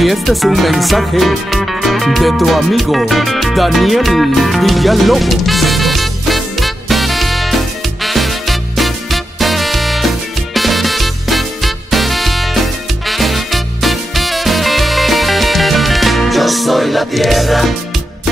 Y este es un mensaje de tu amigo Daniel Villalobos. Yo soy la tierra,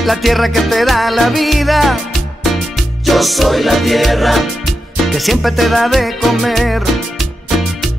la tierra que te da la vida, yo soy la tierra, que siempre te da de comer.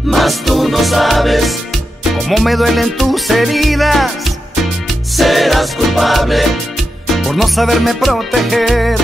mas tú no sabes, Cómo me duelen tus heridas serás culpable. por no saberme proteger.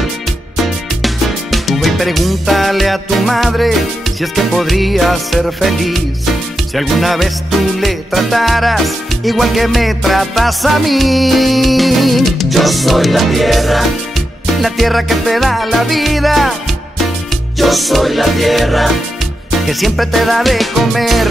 Tú ve y pregúntale a tu madre si es que podría ser feliz. Si alguna vez tú le trataras igual que me tratas a mí. Yo soy la tierra, La tierra que te da la vida, soy la tierra, que siempre te da de comer.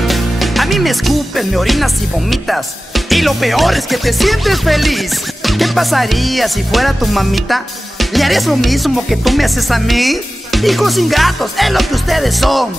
A mí me escupes, me orinas y vomitas. Y lo peor es que te sientes feliz. ¿Qué pasaría si fuera tu mamita? ¿Le harías lo mismo que tú me haces a mí? Hijos ingratos, es lo que ustedes son.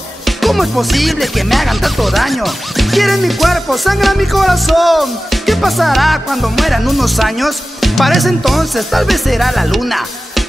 ¿Cómo es posible que me hagan tanto daño? Quieren mi cuerpo, sangran mi corazón. ¿Qué pasará cuando mueran unos años? Para ese entonces tal vez será la luna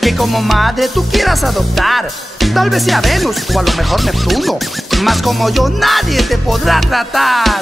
que como madre tú quieras adoptar. Tal vez sea Venus o a lo mejor Neptuno. Más como yo nadie te podrá tratar.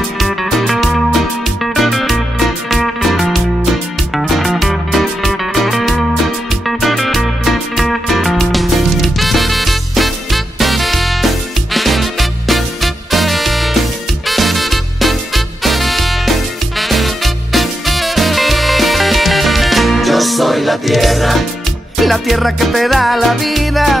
La tierra que te da la vida,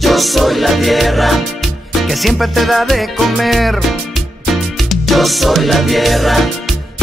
yo soy la tierra, que siempre te da de comer, yo soy la tierra,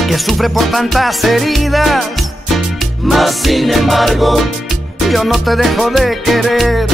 que sufre por tantas heridas. mas sin embargo, Yo no te dejo de querer.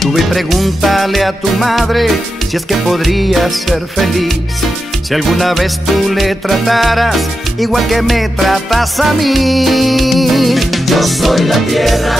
Tú ve y pregúntale a tu madre si es que podrías ser feliz. Si alguna vez tú le trataras igual que me tratas a mí. yo soy la tierra,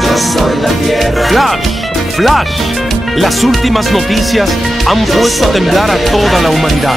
yo soy la tierra, Flash, Flash. Las últimas noticias han puesto a temblar a toda la humanidad.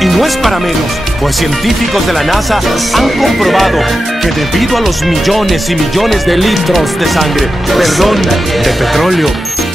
Y no es para menos, pues científicos de la NASA han comprobado que debido a los millones y millones de litros de sangre, perdón, de petróleo,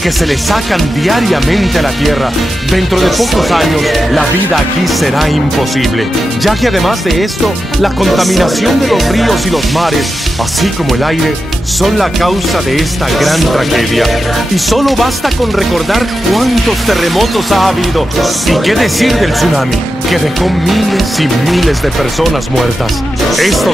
que se le sacan diariamente a la Tierra, dentro de pocos años la vida aquí será imposible, ya que además de esto, la contaminación de los ríos y los mares, así como el aire, son la causa de esta gran tragedia. Y solo basta con recordar cuántos terremotos ha habido y qué decir del tsunami, que dejó miles y miles de personas muertas. Esto,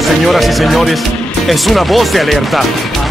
señoras y señores, es una voz de alerta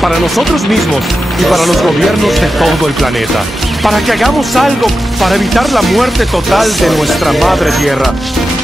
para nosotros mismos y para los gobiernos de todo el planeta. Para que hagamos algo para evitar la muerte total de nuestra madre tierra,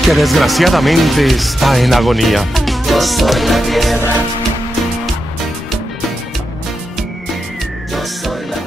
que desgraciadamente está en agonía. yo soy la tierra,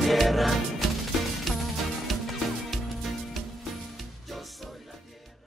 tierra.